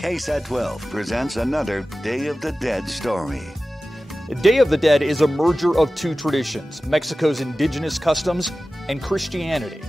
KSAT 12 presents another Day of the Dead story. Day of the Dead is a merger of two traditions Mexico's indigenous customs and Christianity.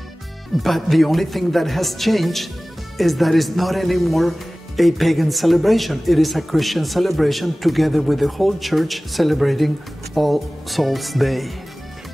But the only thing that has changed is that it's not anymore a pagan celebration. It is a Christian celebration together with the whole church celebrating All Souls Day.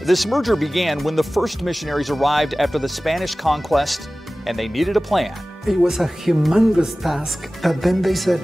This merger began when the first missionaries arrived after the Spanish conquest and they needed a plan. It was a humongous task that then they said,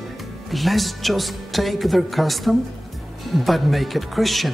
let's just take their custom but make it Christian.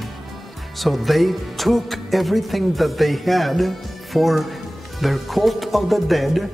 So they took everything that they had for their cult of the dead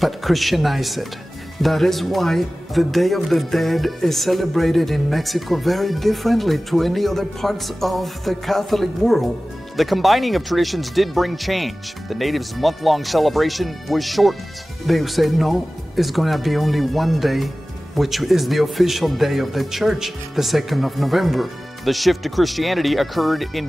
but Christianize it. That is why the Day of the Dead is celebrated in Mexico very differently to any other parts of the Catholic world. The combining of traditions did bring change. The natives' month long celebration was shortened. They said, no, it's going to be only one day, which is the official day of the church, the 2nd of November. The shift to Christianity occurred in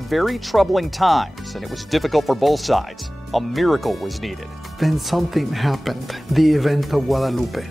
very troubling times, and it was difficult for both sides. A miracle was needed. Then something happened the event of Guadalupe.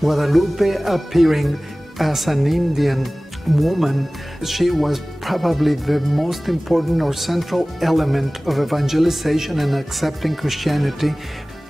Guadalupe appearing as an Indian woman, she was probably the most important or central element of evangelization and accepting Christianity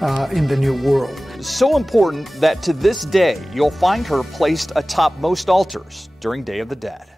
uh, in the New World. So important that to this day you'll find her placed atop most altars during Day of the Dead.